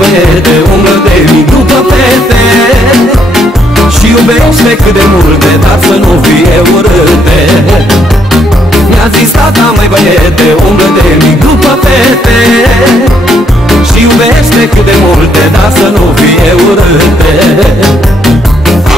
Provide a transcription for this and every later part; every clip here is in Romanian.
băiete Umblă de mic după fete Și iubește cât de multe Dar să nu fie urâte. Mi-a zis tata, mai băiete Umblă de mic după fete Și iubește cât de multe Dar să nu fie urâte.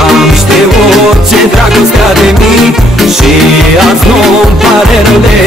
Am știut ce dragostea de mic Și azi nu-mi pare rău de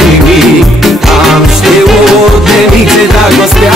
dragostea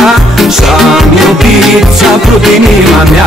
Și-am iubit și-a vrut inima mea.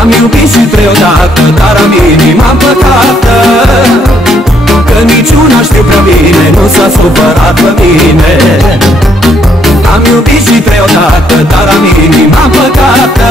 Am iubit și trei odată, dar am inima păcată Că niciuna știu prea bine, nu s-a supărat pe mine. Am iubit și trei odată, dar am inima păcată.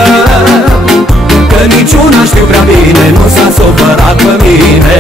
Că niciuna știu prea bine, nu s-a supărat pe mine.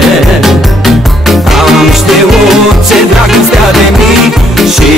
Am știut ce dragostea de mic Și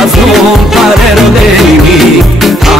azi nu-mi pare rău de nimic.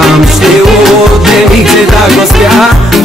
Am știut de mic ce dragostea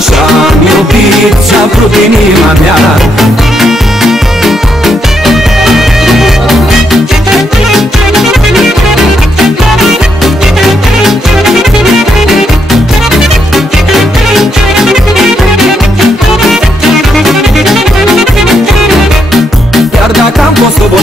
Și-am iubit și-a vrut inima mea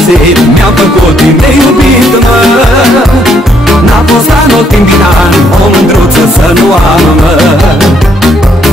fost obosit, mi-am făcut timp de iubit, mă. N-a fost anul timp din an, o mândruță să nu am, mă.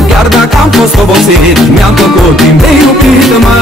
Iar dacă am fost obosit, mi-am făcut timp de iubit, mă.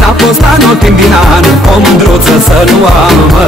N-a fost anul timp din an, o mândruță să nu am, mă.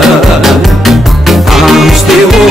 Am știut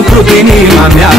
iubit și-a vrut inima mea.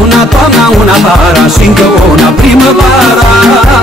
Una toamna, una vara și încă una primăvara.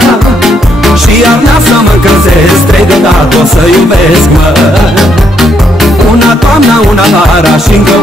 Și iarna să mă încălzesc, trei deodată o să iubesc, mă Una toamna,